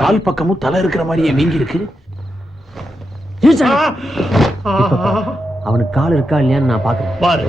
கால் பக்கமும் தலை இருக்கிற மாதிரியே வீங்கி இருக்கு அவனுக்கு கால் இருக்கா இல்லையான்னு நான் பாக்குறேன் பாரு.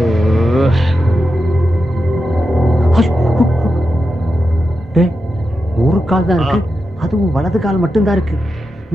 ஒரு கால் தான் இருக்கு. அதுவும் வலது கால் மட்டும்தான் இருக்கு.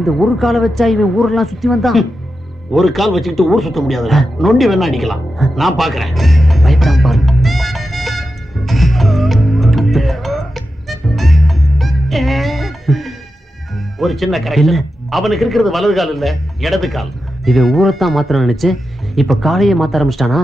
இந்த ஒரு காலை வச்சா இவன் ஊரெல்லாம் சுத்தி வந்தான். ஒரு கால் வச்சுக்கிட்டு ஊர் சுத்த முடியாதுல நொண்டி வேணா அடிக்கலாம். நான் பாக்குறேன் பயப்படாம பாரு ஒரு சின்ன? கரெக்ஷன் அவனுக்கு இருக்கிறது வலது கால் இல்ல இடது கால். இவன் ஊரைத்தான் மாத்திர நினைச்சு இப்ப காலையே மாத்த ஆரம்பிச்சிட்டானா?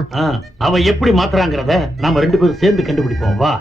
அவன் எப்படி மாத்துறாங்கிறத நாம ரெண்டு பேரும் சேர்ந்து கண்டுபிடிப்போம். வா.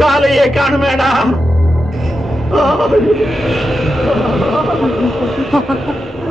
காலையே காணுமேடா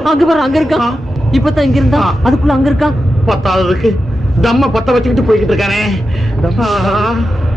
அங்க பாரு அங்க இருக்கான் இப்பதான் இங்க இருந்தா? அதுக்குள்ள அங்க இருக்கான் பத்தாவதுக்கு தம்ம பத்த வச்சுக்கிட்டு போய்கிட்டு இருக்கானே.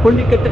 கொல்லிக்கட்டு